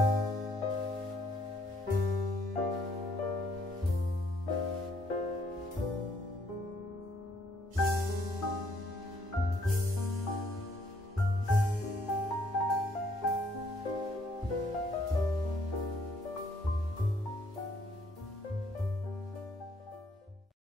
you